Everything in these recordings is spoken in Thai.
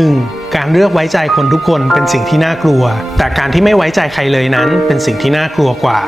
1. การเลือกไว้ใจคนทุกคนเป็นสิ่งที่น่ากลัว แต่การที่ไม่ไว้ใจใครเลยนั้น เป็นสิ่งที่น่ากลัวกว่า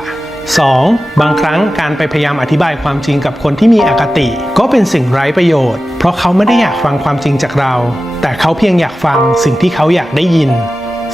2. บางครั้งการไปพยายามอธิบายความจริงกับคนที่มีอคติ ก็เป็นสิ่งไร้ประโยชน์ เพราะเขาไม่ได้อยากฟังความจริงจากเรา แต่เขาเพียงอยากฟังสิ่งที่เขาอยากได้ยิน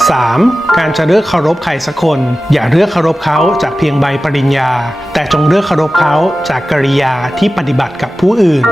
3. การจะเลือกเคารพใครสักคน อย่าเลือกเคารพเขาจากเพียงใบปริญญา แต่จงเลือกเคารพเขาจากกริยาที่ปฏิบัติกับผู้อื่น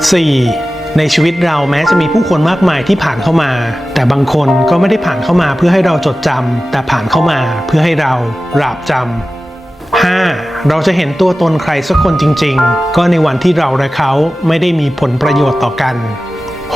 4. ในชีวิตเราแม้จะมีผู้คนมากมายที่ผ่านเข้ามา แต่บางคนก็ไม่ได้ผ่านเข้ามาเพื่อให้เราจดจำแต่ผ่านเข้ามาเพื่อให้เราหลาบจำ 5. เราจะเห็นตัวตนใครสักคนจริง ๆ ก็ในวันที่เราและเขาไม่ได้มีผลประโยชน์ต่อกัน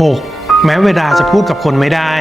6. แม้เวลาจะพูดกับคนไม่ได้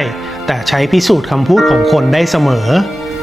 แต่ใช้พิสูจน์คำพูดของคนได้เสมอ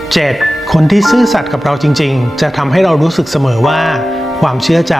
7. คนที่ซื่อสัตย์กับเราจริง ๆ จะทำให้เรารู้สึกเสมอว่า ความเชื่อใจ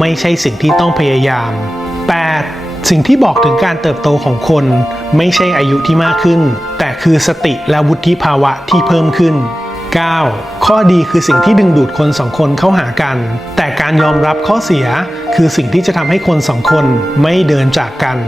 ไม่ใช่สิ่งที่ต้องพยายาม 8. สิ่งที่บอกถึงการเติบโตของคนไม่ใช่อายุที่มากขึ้น แต่คือสติและวุฒิภาวะที่เพิ่มขึ้น 9. ข้อดีคือสิ่งที่ดึงดูดคนสองคนเข้าหากัน แต่การยอมรับข้อเสียคือสิ่งที่จะทำให้คนสองคนไม่เดินจากกัน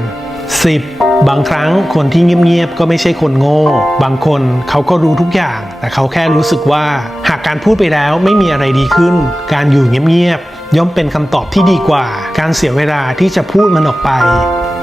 10. บางครั้งคนที่เงียบๆก็ไม่ใช่คนโง่ บางคนเขาก็รู้ทุกอย่าง แต่เขาแค่รู้สึกว่า หากการพูดไปแล้วไม่มีอะไรดีขึ้น การอยู่เงียบๆ ย่อมเป็นคำตอบที่ดีกว่า การเสียเวลาที่จะพูดมันออกไป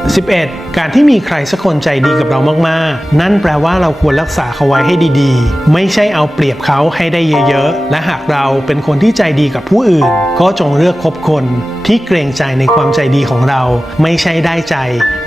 11. การที่มีใครสักคนใจดีกับเรามาก ๆ นั่นแปลว่าเราควรรักษาเขาไว้ให้ดี ๆ ไม่ใช่เอาเปรียบเขาให้ได้เยอะ ๆ และหากเราเป็นคนที่ใจดีกับผู้อื่น ก็จงเลือกคบคนที่เกรงใจในความใจดีของเรา ไม่ใช่ได้ใจ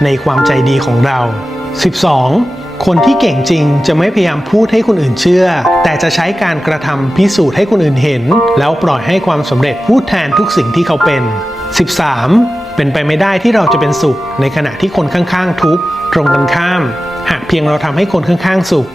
ในความใจดีของเรา 12. คนที่เก่งจริงจะไม่พยายามพูดให้คนอื่นเชื่อ แต่จะใช้การกระทำพิสูจน์ให้คนอื่นเห็น แล้วปล่อยให้ความสำเร็จพูดแทนทุกสิ่งที่เขาเป็น 13. เป็นไปไม่ได้ที่เราจะเป็นสุข ในขณะที่คนข้างๆ ทุกข์ตรงกันข้าม หากเพียงเราทำให้คนข้างๆ สุข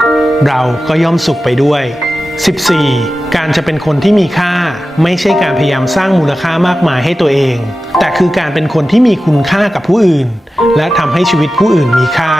เราก็ย่อมสุขไปด้วย 14. การจะเป็นคนที่มีค่า ไม่ใช่การพยายามสร้างมูลค่ามากมายให้ตัวเอง แต่คือการเป็นคนที่มีคุณค่ากับผู้อื่น และทำให้ชีวิตผู้อื่นมีค่า